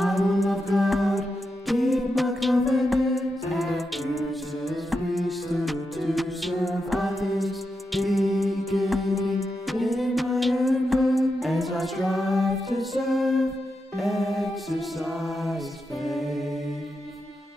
I will love God, keep my covenant, and use his priesthood to serve others, beginning in my own good, as I strive to serve, exercise faith,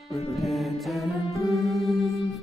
repent and improve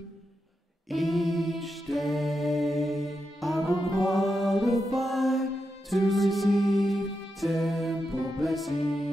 each day. I will qualify to receive temple blessings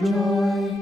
joy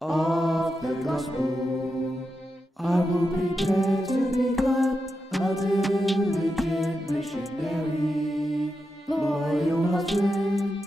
of the gospel. I will prepare to become a diligent missionary, loyal husband,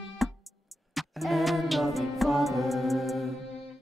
and loving father.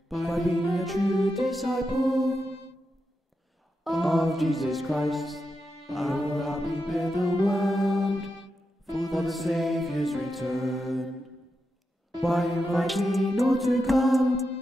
By being a true disciple of Jesus Christ, I will help prepare the world for the Savior's return. By inviting not to come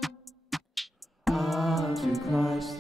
ah, unto Christ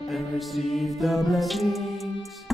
and receive the blessings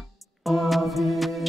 of His.